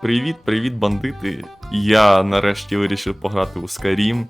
Привіт, привіт, бандити. Я нарешті вирішив пограти у Skyrim.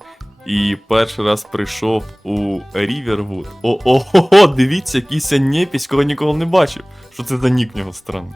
І перший раз прийшов у Рівервуд. О, о, о, о, дивіться, якийсь непісь, кого ніколи не бачив. Що це за нік нього странний?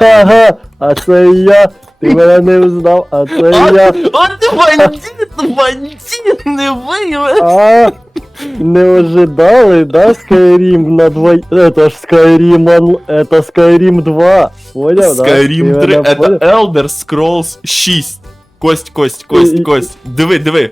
Ага, а це я. Ти мене не взнав, а це я. О, ти бандит, бандит, не виявив! А, не ожидали, да, Skyrim на двоє... Это ж Skyrim, он... это Skyrim 2. Понял, да? Skyrim Ти 3, мене це понял? Elder Scrolls 6. Кость, кость, кость, І- і- кость. Диви, диви.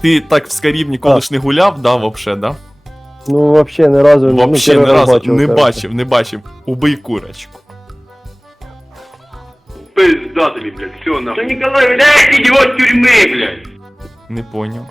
Ти так в Skyrim ніколи ж не гуляв, да, вообще, да? Ну, вообще ни разу ну, Вообще перший не раз разу бачив, не коротше. бачив, не бачив. Убий курочку. Пизда тобі, блядь, все нахуй. Да Николай, блядь, идиот тюрьмы, блядь. Не поняв.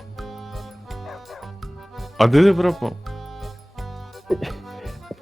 А де ти пропав?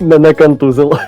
Мене контузило.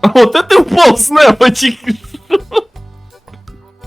А от ти впав з неба тільки що.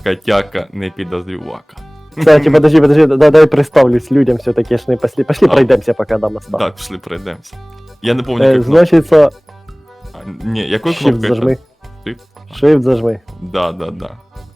Котяка не підозрювака. Кстати, подожди, подожди, дай, дай представлюсь людям все-таки, ж не пошли. Пошли А. пройдемся, пока до моста. Так, пішли, пройдемося. Я не пам'ятаю, Э, як кнопка. значит, со- А, Ні, якою shift кнопкою? зажми. Shift? Shift зажми. Да, да, да.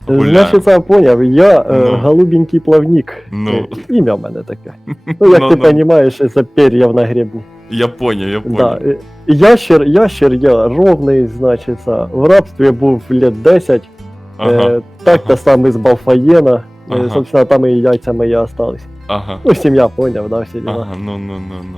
Гуляємо. Значит, я понял, я э, Ну. голубенький плавник. Ну. Э, Ім'я в мене таке. Ну, як Ну, ти ну. розумієш, це пер'я на гребні. Я поняв, я Да. поняв. е, Ящер, ящер я ровний, значить, в рабстві був лет 10. Ага, Е, так-то сам із Балфаєна. Е, Ага. Собственно, там і яйця мої остались. ага. Ну, сім'я поняв, да, всі діла. Ага, ну, ну, ну, ну.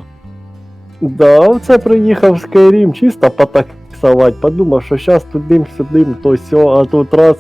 Да, оце приїхав в Skyrim чисто потаксувати. Подумав, що зараз тудим-сюдим, то сьо, а тут раз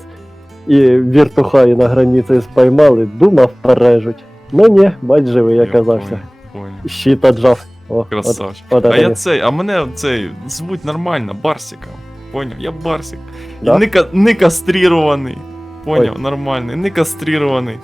і віртухаї на границі спіймали, думав, пережуть. Ну ні, бач живий, я казався. поняв, поняв. Щит отжав. О, от, Красавчик. от, А я не- цей, а мене цей звуть нормально, Барсиком. Поняв? Я Барсик. Да? Не, ка- не кастрирований. Поняв, Ой. нормальний, не кастрирований,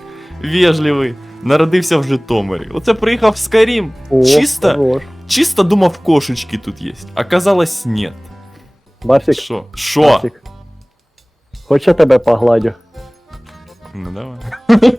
вежливий. Народився в Житомирі. Оце приїхав в Skyrim. О, чисто? хорош. Чисто думав, кошечки тут є. Оказалось, нет. Барсик, Що? Що? Барсик. Хоч я тебе погладю. Ну давай.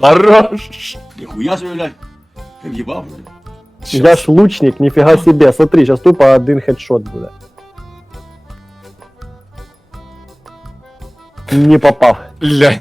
Хорош. Нихуя себе, блядь. Ты въебал, блядь. Я ж лучник, ніфіга себе. Смотри, сейчас тупо один хедшот буде. Не попав. Лянь.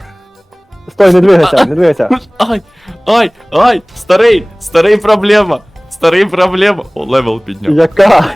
Стой, не двигайся, не двигайся. Ай, ай, ай, старий, старий проблема. Старий проблема. О, левел підняв. Яка?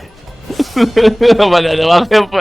У мене нема хп.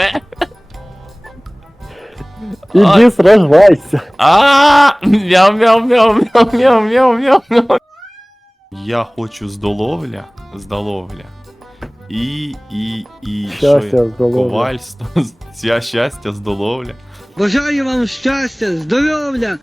Іди сражайся. А, мяу, мяу, мяу, мяу, мяу, мяу, мяу, мяу. Я хочу здоловля, здоловля. І, і, і, що я? Щастя, здоров'я. Ковальство, ця щастя, здоловля. Бажаю вам щастя, здоров'я!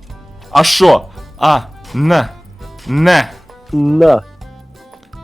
А що? А, на, не. На.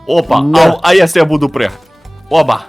Опа, На. а, а якщо я буду пригати? Оба.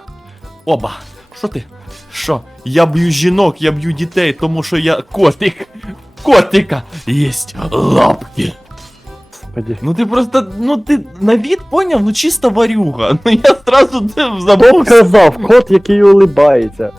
Оба. Що ти? Що? Я б'ю жінок, я б'ю дітей, тому що я котик. Котика єсть лапки. Господи. Ну ти просто, ну ти на від поняв, ну чисто варюга. Ну я сразу Хто забув. казав? Кот, який улибається.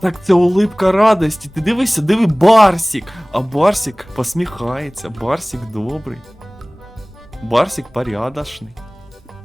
Так це улипка радості. Ти дивишся, диви Барсік. А Барсік посміхається. Барсік добрий. Барсік порядочний.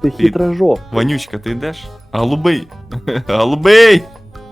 Ти хитрожоп. Ванючка, ти йдеш? Голубий. Голубий!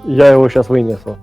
Я його зараз винесу.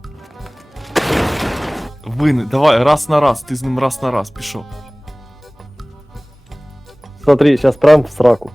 Вини, давай, раз на раз, ти з ним раз на раз пішов. Смотри, сейчас прям в сраку.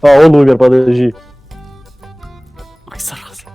А, он умер, подожди. Ой, зараз.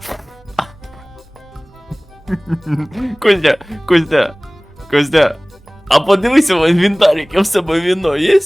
Костя, Костя, Костя. А подивися в інвентарі, яке в себе віно є?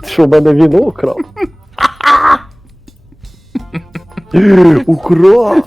Ти що, в мене віно украв? Украв!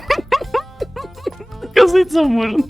Казиться можна.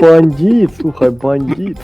Бандит, слухай, бандит.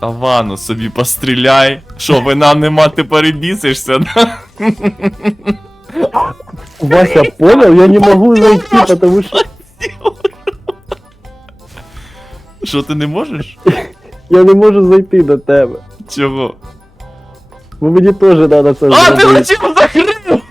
Тавану собі постріляй. Що, вина нема, ти перебісишся, да? Вася, понял? Я не могу зайти, потому что Що ти не можеш? я не можу зайти до тебе. Чого? Ну мені теж треба це А, ти зробити. зачем закрив?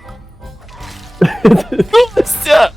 Ну, Настя!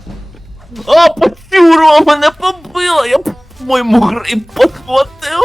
А, пацюро, мене побило! Я по-моєму гри подхватив.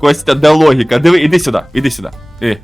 Костя, де логика, Диви, іди сюди, іди сюди. Іди.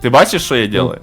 Ти бачиш, що я делаю?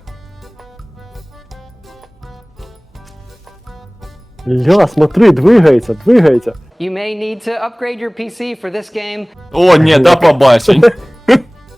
Ля, смотри, двигається, двигається. You may need to upgrade your PC for this game. О, ні, да побачень.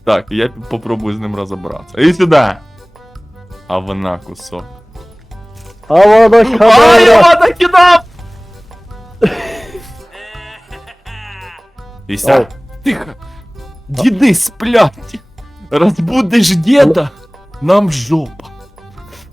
Так, я попробую з ним розібратися. І сюди. А вона кусок. А вона Ай, камера! вона кидав! Іся, Ой. тихо. Діди сплять. Розбудиш діда, нам жопа.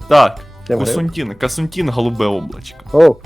Так, Я говорю. Косунтін, Косунтін, голубе облачко. Оу.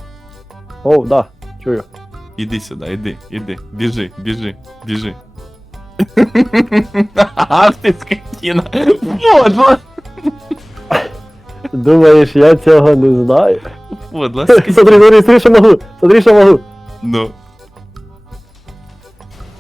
Оу, да, чую. Іди сюди, іди, іди, біжи, біжи, біжи. Ах ти скотина. Подло, Думаєш, я цього не знаю? подло. Смотри, смотри, смотри, що можу, смотри, що можу. Ну,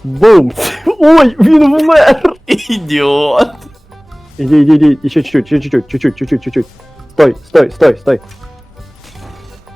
Бум! Ой, він вмер! ідіот. Иди, иди, иди, еще чуть-чуть, чуть-чуть, чуть-чуть, чуть-чуть, чуть-чуть. Стой, стой, стой, стой.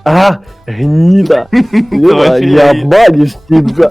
А, гнида! Лена, не обманешь тебя.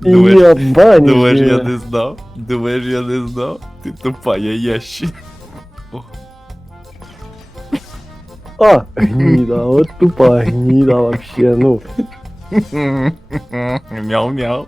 Обманешь Думаєш, я не знав? Думаєш, я не знав? Ти тупая ящик. А, гнида, вот тупая гнида вообще, ну. Мяу-мяу.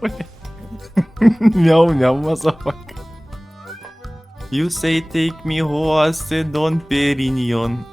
Мяу-мяу, мазафак. You say take me ho, I say don't perignon.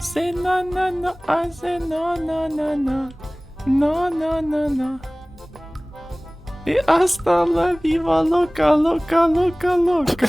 Say no no no, I say no no no no. No no no no. И viva loca, loca, loca, loca.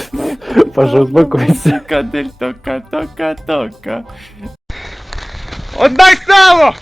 Паша, успокойся. Del toca, toca, toca. Отдай сало!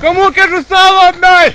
Кому кажу сало отдай!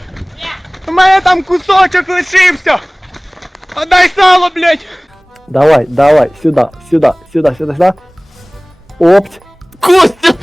У мене там кусочок лишився! Отдай сало, блядь! Давай, давай, сюда, сюда, сюда, сюда, сюда. Опть. Костя!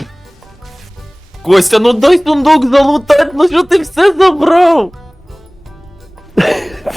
Костя, ну дай сундук залутать, ну що ти все забрав?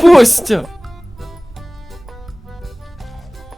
Костя!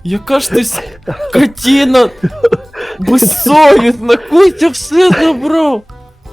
Яка ж ти скотина безсовісна, Костя все забрав!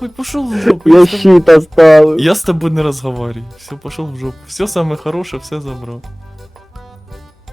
Ой, пошел в жопу. Я Я, з щит оставил. я с тобой не разговариваю. Все, пошел в жопу. Все самое хорошее, все забрал.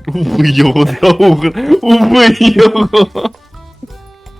Убий його, Даугр! Убий його!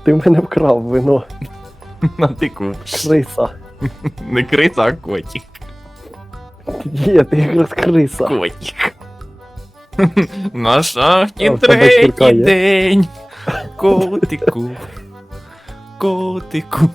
Ти мене вкрав вино. На ти купиш. Криса. Не криса, а котик. Є, ти якраз криса. Котик. На шахті А, в тебе третій кірка є? день. Котику. Котику.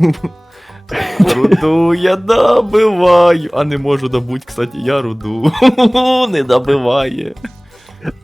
Руду я добиваю. А не можу добуть, кстати, я руду. Не добиває.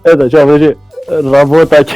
Это, чё, подожди. Работать.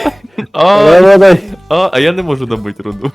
А, Работать. а, а я не можу добити руду.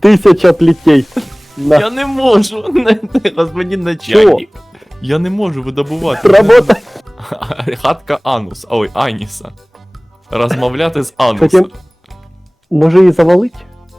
Тисяча плетей. На. Я не можу. Не, не, Господин начальник. Я не можу видобувати. Работай. Хатка Анус. Ой, Аніса. Розмовляти з Анусом. Хотім- Може її завалить?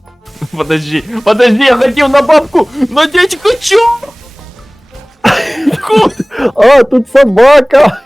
Подожди, подожди, я хотел на бабку, но дядька чё? А, тут собака!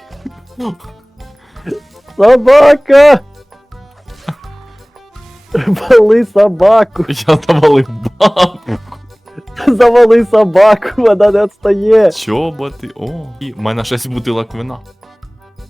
Собака! Вали собаку! Я завалив бабку. Завали собаку, вона не відстає! Чоботи, о. І в мене 6 бутилок вина.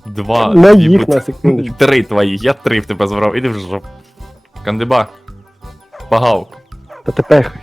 Два. На дві їх бут- на секундочку. Три твої, я три в тебе забрав, іди в жопу. Кандибак. Пагавка, Та ти пехайся.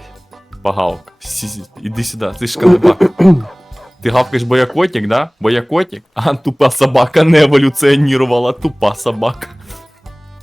пагавка. Сі- сі, Іди сюди, ти ж кандибак. Ти гавкаєш бо я котик, да? Бо я котик? А тупа собака не еволюціонувала, тупа собака.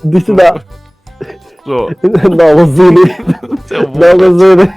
Іди сюди. Що? На лозини. Це На лозини.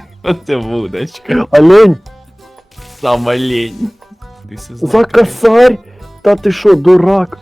Це вудочка. Олень. Сама лень. Ти все За косарь. Та ти що, дурак?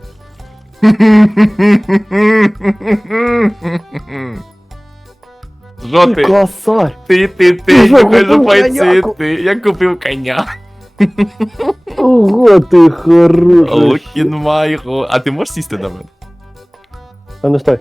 Що Ти ти? косарь. Ти, ти, Ти ти, що, я кажу купив пайці, коняку? ти. Я купив коня. Ого, ти хороший. Лукін майго. А ти можеш сісти до мене? А ну стой.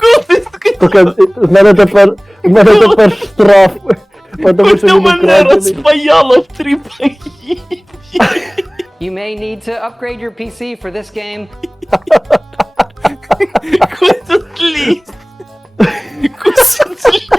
Коти, скажи, Тільки в мене тепер, в мене тепер штраф. Потому що ти він мене украдений. розпаяло в три паї. You may need to upgrade your PC for this game. Костя зліз. Костя зліз.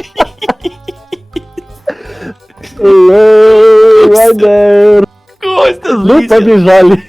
Эй, Вайдер. Костя Ну, зліз. побежали.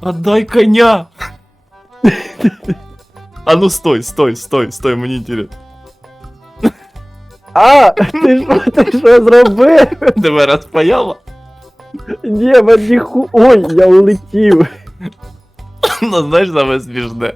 Отдай коня. А ну стой, стой, стой, стой, мені интересно. А, ти що, ти що зробив? Тебе розпаяло? Ні, мені ху... Ой, я улетів. Ну знаєш, саме смішне.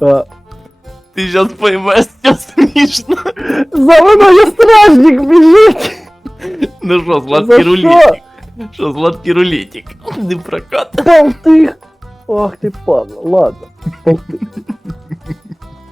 А, Ти зараз поймеш, що смішно. за мною стражник біжить! Ну що, За сладкий що? рулетик. Що, сладкий рулетик? Не прокат. Болтих! Ох ти падла, ладно. Болтих.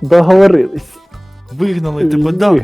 Договорились. Вигнали тебе, да.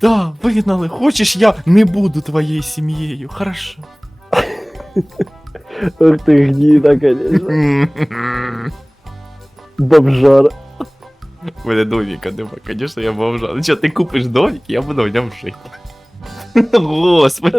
Да, вигнали. Хочеш, я не буду твоєю сім'єю. Хорошо. Ох ти гніда, конечно. Бомжара. У мене доміка нема, звісно, я бомжа. Ну що, ти купиш домик, я буду в ньому жити. Господи,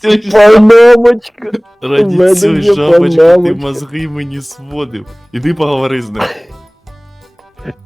цієї ж- Панамочка. мене цієї жабочки ти мозги мені сводив. Іди поговори з ним.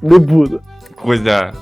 Не буду. Костя,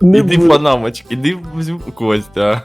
Не іди буду. панамочки, іди візьму Костя.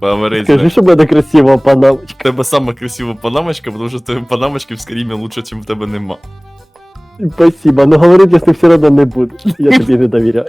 Поговори Скажи, ним. що в мене красива панамочка. У тебе сама красива панамочка, тому що в тебе панамочки в скрімі лучше, ніж в тебе нема. Спасибо, но говорить я все одно не буду. Я тобі не довіряю.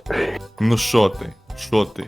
Ну що ти? Що ти?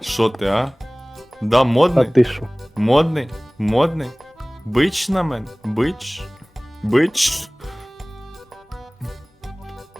Що ти, а? Да, модний? А ти що? Модний? Модний? Бич на мене? Бич? Бич?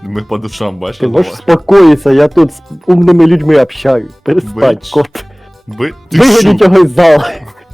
Ми по душам Ти бачили? можеш спокоїтися, я тут з умними людьми общаюсь. Перестань, Бич. кот. Би... Ти Вигоніть що? його із зала.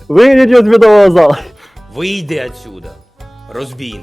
Вигоніть його з відового зала. Вийди отсюда, розбійник.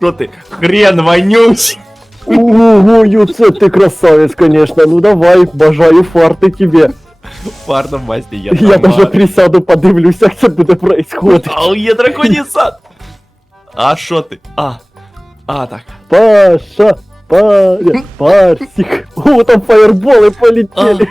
Що ти? Хрен вонючий! Ого, це ти красавець, конечно. Ну давай, бажаю фарти тебе. Парна масті, я Я даже присяду, подивлюсь, як це буде происходить. А є драконій сад! А що ти? А. А, так. Паша, паря, парсик. О, там фаерболи полетели.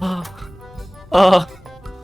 А. А.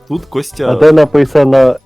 Тут А Костя де написано...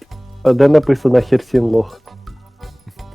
А де написано Херсін лох?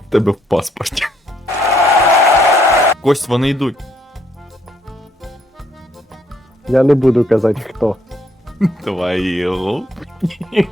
тебе в паспорті. Кость, вони йдуть. Я не буду казати хто. Твои лупки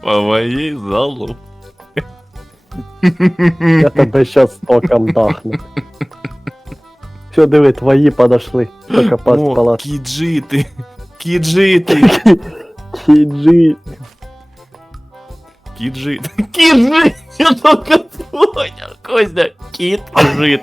по моей залу. Я тебе щас током дахну. Все, диви, твої подошли. Тільки пас О, палат. кіджити. Кіджити. Кіджи. Кіджити. Кіджит. Я только понял. Костя, кіт жит.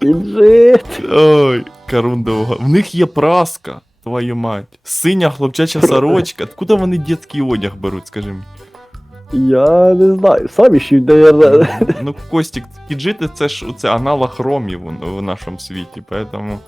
Кіджи. Ой, корундового. В них є праска. Твою мать. Синя хлопчача сорочка. Откуда вони дитячий одяг беруть, скажи мені? Я не знаю, самі ще наверное. Ну, Костік, кіджити це ж це аналог ромів в, нашому світі, поэтому.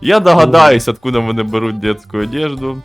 Я догадаюсь, откуда вони беруть детську одежду.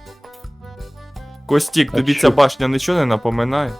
Костік, А тобі чо? ця башня нічого не напоминає?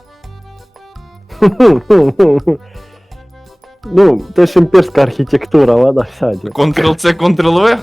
Ну, це ж імперська архітектура, вона вся. Ctrl-C, Ctrl-V?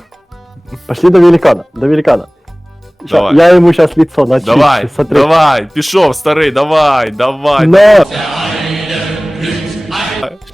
Пошли до великана, до великана. Давай. Я ему сейчас лицо начищу. Давай, смотри. давай, пішов, старий, давай, давай. На!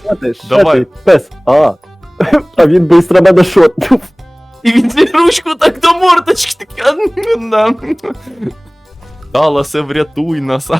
Що ти, що Давай. ти, пес? А. А він быстро мене шотнув. І він цю ручку так до мордочки таке. ну, на. Таласе, врятуй нас.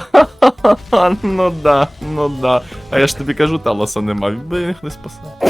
ну да, ну да. А я ж тобі кажу, Таласа нема, він би їх не спасав.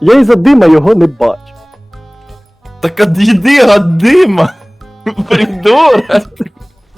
Я із-за дима його не бачу. Так одійди, гадима! Придурок!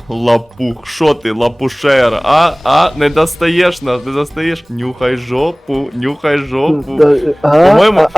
Лапух, що ти, лапушера? А, а, не достаєш нас, не достаєш? Нюхай жопу, нюхай жопу. По-моєму-.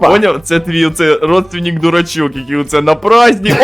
Поняв? Це твій оце родственник дурачок, який оце на праздник.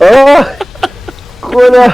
О! Коля,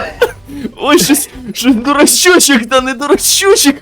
Ой, щось, щось дурачочок, та не дурачочок.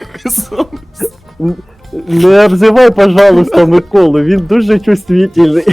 не обзивай, пожалуйста, Миколу, він дуже чувствительний.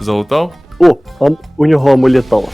Залутав? О, а у нього амулет амулетал.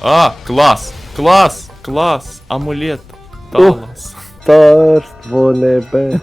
А, клас, клас, клас, амулет. Талас. Царство небе.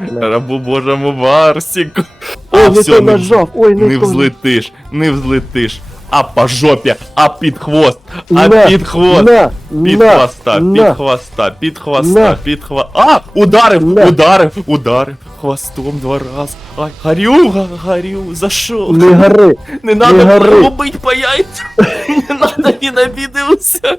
Рабу божому Барсіку. Ой, не то не, нажав, ой, не, не то. взлетиш, не взлетиш. А по жопі, а під хвост, а На, під хвост. На, Під на, хвоста, під на. хвоста, під хвоста, На. під хвоста. А! Ударив! На. Ударив! Ударив! Хвостом два раз. Ай, горю, горю, за що? Не гори. Не надо було по яйцям. Не надо, він обідився.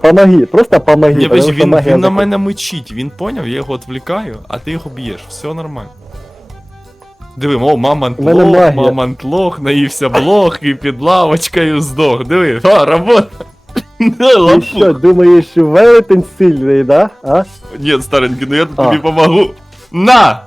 Помоги, просто помоги. Потому він, він на мене мечить, він поняв, я його відвлікаю, а ти його б'єш, все нормально. Диви, о, мамонт У лох, магія. мамонт лох, наївся блох і під лавочкою здох. Диви, а, робота. Ти що, думаєш, велетень сильний, да? А? Ні, старенький, ну я А. тобі помогу. На!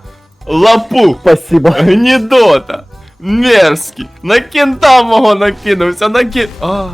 Лапу! Спасибо. Гнідота! Мерзкий! На кента мого накинувся, на кен... А.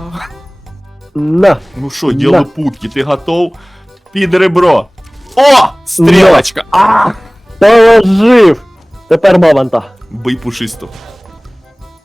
На. Ну що, діло путки, ти готов? Під ребро. О! Стрілочка! А! Положив. Тепер мамонта. Бий пушисто.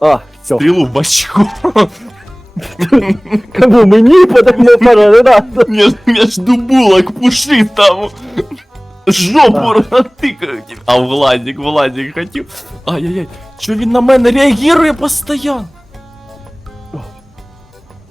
А, все. Стрілу в бачку. Кому мені потому пора не надо. Між, между булок пушистому. Жопу натикають. А Владик, Владик хотів. Ай-яй-яй, що він на мене реагує постійно?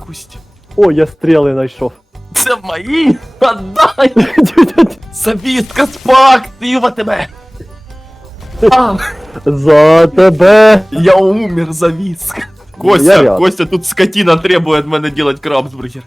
Костя. О, я стріли знайшов. Це мої! Отдай! Завістка спактива тебе! А, За тебе. я умер, завістка. Я Костя, рядом. Костя, тут скотина требует мене делать крабсбургер.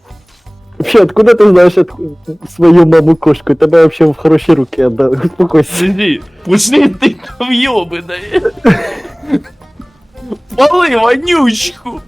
Вообще, откуда ти знаєш эту свою маму кошку? Тебе вообще в хороші руки отдав. Успокойся. Сиди, пошли ты въебаная. Палы вонючку.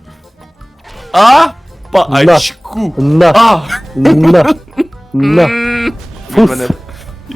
А? По На. очку. На, А! на, на. М. Він Фус. мене,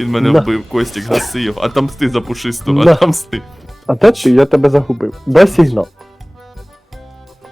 Він мене вбив, Костік гасив. Отомсти за пушистого, На. отомсти. А де ти? Я тебе загубив. Дай сигнал.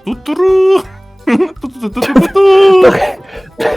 Ту-туру. Ту-ту-ту-ту-ту-ту.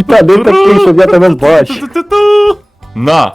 Та не такий, щоб я тебе бачив. Ту-ту-ту-ту. На,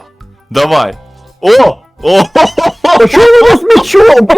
давай. О! О! А чого вона з мечом?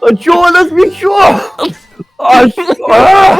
А чого вона з мечом? А що? А!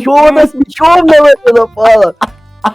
Чого вона з мечом на мене напала?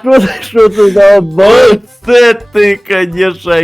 Що це, що за обман? Оце ти, конечно,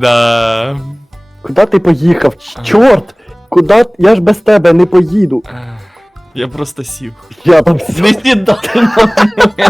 да. Куди ти поїхав? Чорт! Куди? Я ж без тебе не поїду. Я просто сів. Я там все. Не сідай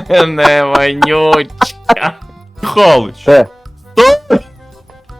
на мене, вонючка. Халич, Те,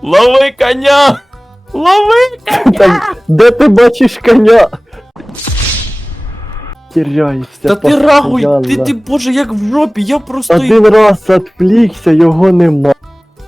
лови коня! Лови! там, де ти бачиш коня? Теряєшся Та ти рахуй, ти, ти, боже, як в жопі, я просто... Один раз отвлікся, його нема.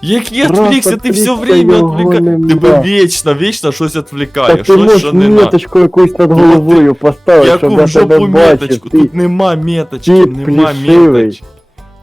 Як я Раз відвлікся, ти все время нема. Тебе вічно, вічно щось Так відвлікає, ти що не меточку якусь над головою поставити, Яку щоб в я тебе жопу бачив. меточку? Ти, Тут нема меточки, ти нема меточки.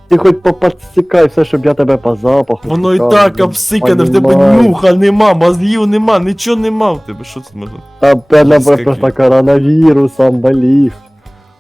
ти хоч поподстікай все, щоб я тебе по запаху. Воно і так обсикане, в тебе нюха нема, мозгів нема, нічого нема в тебе. Що це можна? Та в мене просто коронавірусом болів.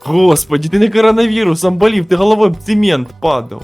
Господи, ти не коронавірусом болів, ти головою в цемент падав.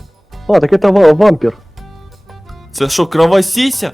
А, так это ва- вампір. Це що, кровосіся?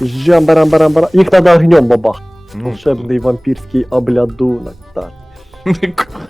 Жамбарам-барам-барам. Їх надо огнем бабах. Ну, Волшебний вампірський облядунок. Так.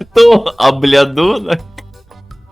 Хто? Облядунок?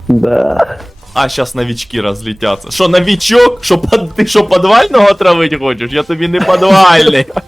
Да. А, щас новички розлетяться. Що, новичок? Що, под... ти що, подвального травить хочеш? Я тобі не подвальний.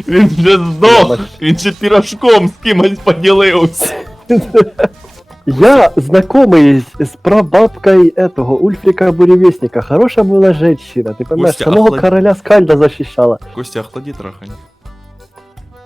Він же здох, він же пірожком з кимось поділився. Я знакомый с, с прабабкой этого Ульфрика Буревестника. Хорошая была женщина, ты понимаешь, Костя, самого охлади- короля Скальда защищала. Костя, охлади трохи.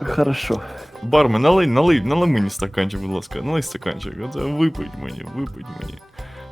Хорошо. Бармен, налий, налий, налий мені стаканчик, будь ласка, налий стаканчик. Оце випить мені, випить мені.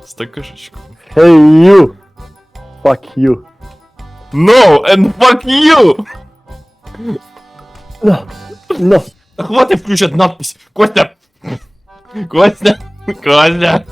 Стакашечку. Hey you! Fuck you. No, and fuck you! No, no. Та Хватит включать надпись. Костя! Костя! Костя!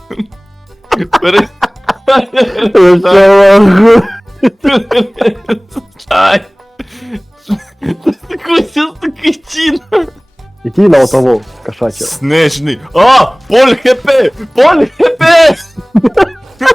Иди на того кошачьего. Снежний. А! Поль хп! Поль хп!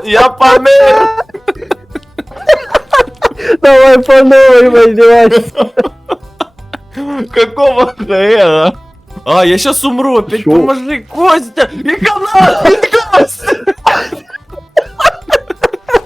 Я помер! Давай по новой поднимайся. Какого хера? А, я сейчас умру, опять Чё? поможи, Костя! И канал! Костя!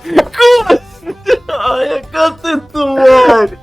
Костя! А, яка ти тварь!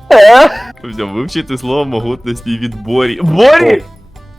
Все, вивчити слово могутності від Борі. Борі!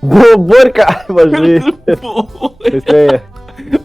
Бо- Борька, божи. Борі! Быстрее.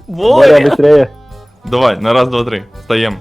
Боря, Боря! быстрее. Давай, на раз, два, три. Встаем.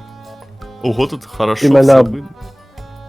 Ого, тут хорошо Імена- все видно.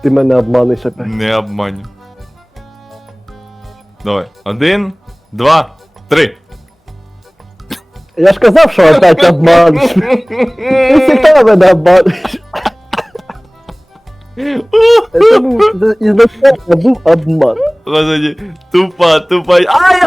Ти мене обманеш опять. Не обманю. Давай. Один, два, три. Я ж казав, що опять обманеш. Ти всегда мене обманеш. Це був ізначально був обман. Господи, тупа, тупа. Ай!